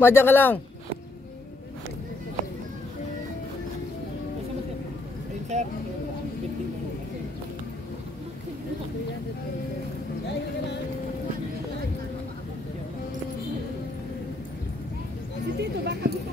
Madyan ka lang.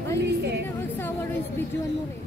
Alisin na ang sa orange videoan mo rin.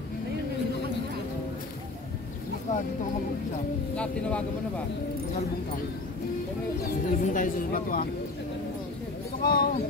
Basta dito ko mag-umpisa. Lahat, tinawagan mo na ba? Nasalbong ka. Nasalbong tayo sa bato ah. Dito ka oh.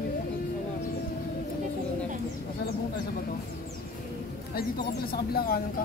Nasalbong tayo sa bato. Ay dito ka pala sa kabilang kanan ka.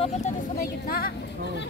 Papunta na sa may gitna. Oo.